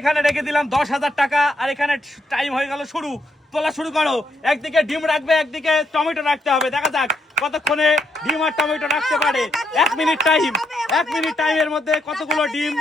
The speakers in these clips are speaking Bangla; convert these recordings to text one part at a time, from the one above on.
এখানে রেখে দিলাম দশ হাজার টাকা আর এখানে টাইম হয়ে গেল শুরু। তোলা শুরু করো। একদিকে ডিম রাখবে একদিকে টমেটো রাখতে হবে। দেখা যাক কতক্ষণে ডিম আর টমেটো রাখতে পারে। এক মিনিট টাইম এক মিনিট টাইমের মধ্যে কতগুলো ডিম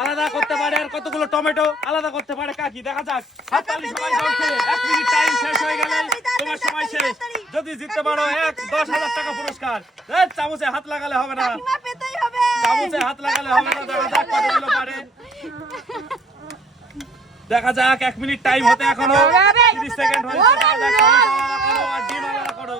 আলাদা করতে পারে আর কতগুলো টমেটো আলাদা করতে পারে কাকি? দেখা যাক। হাততালি সবাই চলছে এক মিনিট টাইম শেষ হয়ে গেলে। তোমার সময় শেষ। যদি জিততে পারো এক দশ হাজার টাকা পুরস্কার। চামচে হাত লাগালে হবে না। চামচে হাত লাগালে হবে না। দেখা যাক কতগুলো পারে। দেখা যাক এক মিনিট টাইম হতে এখনও। তিরিশ সেকেন্ড হয়েছে।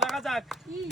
দেখা যাক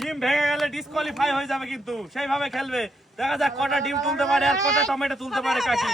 ডিম ভেঙে গেলে ডিসকোয়ালিফাই হয়ে যাবে কিন্তু। সেইভাবে খেলবে। দেখা যাক কটা ডিম তুলতে পারে আর কটা টমেটো তুলতে পারে কাকি।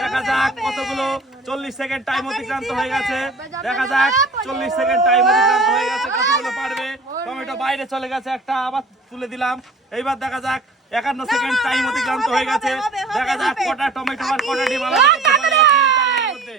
দেখা যাক কতগুলো চল্লিশ সেকেন্ড টাইম অতিক্রান্ত হয়ে গেছে। দেখা যাক চল্লিশ সেকেন্ড টাইম অতিক্রান্ত হয়ে গেছে কতগুলো পারবে। টমেটো বাইরে চলে গেছে একটা আবার তুলে দিলাম। এইবার দেখা যাক একান্ন সেকেন্ড টাইম অতিক্রান্ত হয়ে গেছে। দেখা যাক কটা টমেটো আর কটা ডিম আলাদা করতে পারে এক মিনিট টাইমের মধ্যে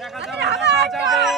দেখা যাবে দেখা যাবে।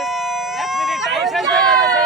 এক মিনিট টাইম শেষ হয়ে গেছে।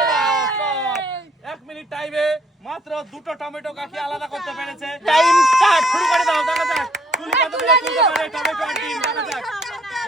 এক মিনিট টাইমে মাত্র দুটো টমেটো কাকি আলাদা করতে পেরেছে। টাইম স্টার্ট শুরু করে দাও দেখা যাক। তুলি কতগুলো তুলতে পারে? টমেটো আর ডিম দেখা যাক।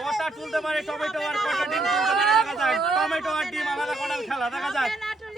কটা তুলতে পারে? টমেটো আর কটা ডিম তুলতে পারে? দেখা যাক। টমেটো আর ডিম আলাদা করার খেলা দেখা যাক।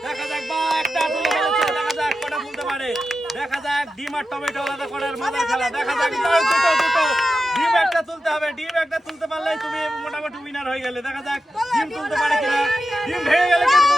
দেখা যাক বা একটা তুলে ফেলেছে দেখা যাক কটা তুলতে পারে। দেখা যাক ডিম আর টমেটো আলাদা করার মজার খেলা। দেখা যাক দুটো দুটো। ডিম একটা তুলতে হবে ডিম একটা তুলতে পারলেই তুমি মোটামুটি উইনার হয়ে গেলে। দেখা যাক ডিম তুলতে পারে কিনা। ডিম ভেঙে গেলে কিন্তু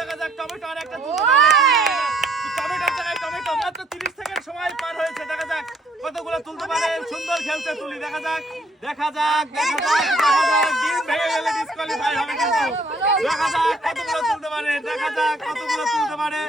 দেখা যাক টমেটো আর একটা তুলতে জায়গায় টমেটো মাত্র 30 সেকেন্ড সময় পার হয়েছে। দেখা যাক কতগুলো তুলতে পারে। সুন্দর খেলছে তুলি দেখা যাক দেখা যাক দেখা যাক দেখা যাক। ডিম ভেঙে গেলে ডিসকোয়ালিফাই হবে কিন্তু। দেখা যাক কতগুলো তুলতে পারে দেখা যাক কতগুলো তুলতে পারে।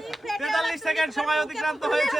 43 সেকেন্ড সময় অতিক্রান্ত হয়েছে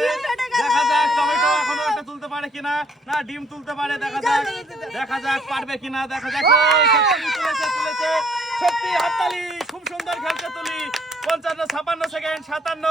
দেখা যাক টমেটো এখনও একটা তুলতে পারে কিনা? না ডিম তুলতে পারে দেখা যাক। দেখা যাক পারবে কিনা দেখা যাক। সত্যি তুলেছে তুলেছে। সত্যি হাততালি খুব সুন্দর খেলছে তুলি। পঞ্চান্ন ছাপান্ন সেকেন্ড সাতান্ন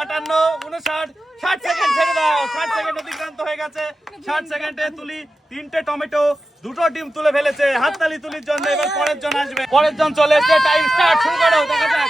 আটান্ন উনষাট ষাট সেকেন্ড ছেড়ে দাও। ষাট সেকেন্ড অতিক্রান্ত হয়ে গেছে। ষাট সেকেন্ডে তুলি তিনটে টমেটো দুটো ডিম তুলে ফেলেছে। হাততালি তুলির জন্য এবার পরের জন আসবে। পরের জন চলে এসেছে। টাইম স্টার্ট শুরু করো দেখা যাক।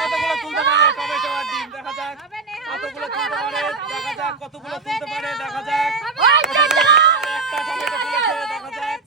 কতগুলো তুলতে পারে? টমেটো আর ডিম দেখা যাক কতগুলো তুলতে পারে দেখা যাক কতগুলো তুলতে পারে দেখা যাক। কতগুলো তুলতে পারে। একটা টমেটো তুলেছে দেখা যাক।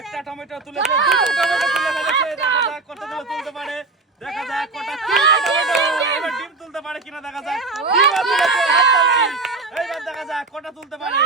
একটা টমেটো তুলেছে দুটো টমেটো তুলে ফেলেছে দেখা যাক কতগুলো তুলতে পারে। দেখা যাক কটা তিনটে টমেটো এবার ডিম তুলতে পারে কিনা দেখা যাক। ডিমও তুলেছে হাততালি। এইবার দেখা যাক কটা তুলতে পারে।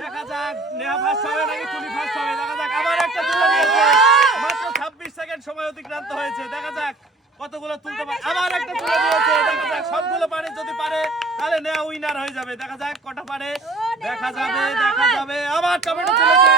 দেখা যাক নেহা ফার্স্ট হবে নাকি তুলি ফার্স্ট হবে দেখা যাক। আবার একটা তুলে দিয়েছে। মাত্র 26 সেকেন্ড সময় অতিক্রান্ত হয়েছে দেখা যাক। কতগুলো তুলতে পারে? আবার একটা তুলে দিয়েছে দেখা যাক সবগুলো পারে যদি পারে তাহলে নেহা উইনার হয়ে যাবে। দেখা যাক কটা পারে। দেখা যাবে দেখা যাবে। আবার টমেটো তুলেছে।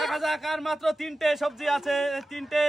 দেখা যাক আর মাত্র তিনটে সবজি আছে তিনটে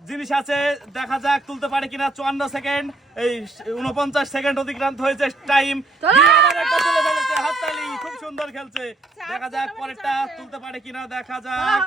জিনিস আছে। দেখা যাক তুলতে পারে কিনা। চুয়ান্ন সেকেন্ড এই উনপঞ্চাশ সেকেন্ড অতিক্রান্ত হয়েছে টাইম তুলে! ফেলেছে হাততালি। খুব সুন্দর খেলছে। দেখা যাক পরেরটা তুলতে পারে কিনা। দেখা যাক।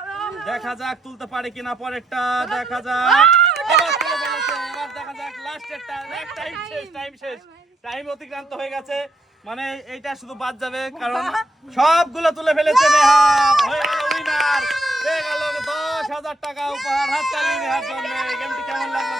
দেখা যাক তুলতে পারে কিনা পরেরটা। দেখা যাক আবার তুলে ফেলেছে এবার টাইম শেষ টাইম শেষ। টাইম অতিক্রান্ত হয়ে গেছে। মানে এইটা শুধু বাদ যাবে কারণ সবগুলো তুলে ফেলেছে নেহা হয়ে গেল উইনার পেয়ে গেল দশ হাজার টাকা উপহার। হাততালি নেহার জন্য গেমটি কেমন লাগল